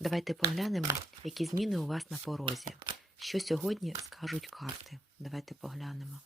Давайте поглянемо, які зміни у вас на порозі. Що сьогодні скажуть карти? Давайте поглянемо.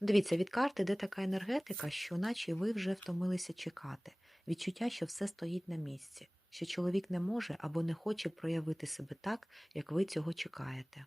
Дивіться, від карти йде така енергетика, що наче ви вже втомилися чекати. Відчуття, що все стоїть на місці, що чоловік не може або не хоче проявити себе так, як ви цього чекаєте.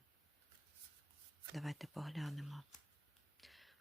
Давайте поглянемо.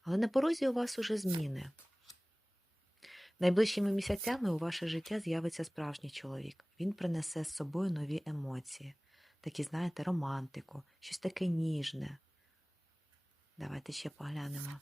Але на порозі у вас уже зміни. Найближчими місяцями у ваше життя з'явиться справжній чоловік. Він принесе з собою нові емоції, такі, знаєте, романтику, щось таке ніжне. Давайте ще поглянемо,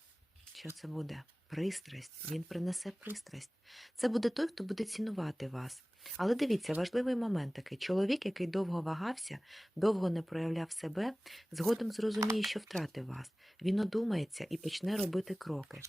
що це буде. Пристрасть. Він принесе пристрасть. Це буде той, хто буде цінувати вас. Але дивіться, важливий момент такий: чоловік, який довго вагався, довго не проявляв себе, згодом зрозуміє, що втратив вас. Він одумається і почне робити кроки.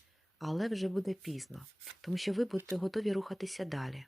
Але вже буде пізно, тому що ви будете готові рухатися далі.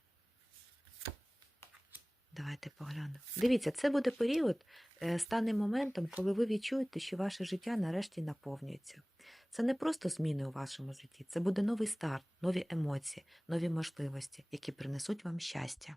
Давайте поглянемо. Дивіться, це буде період, е, стане моментом, коли ви відчуєте, що ваше життя нарешті наповнюється. Це не просто зміни у вашому житті, це буде новий старт, нові емоції, нові можливості, які принесуть вам щастя.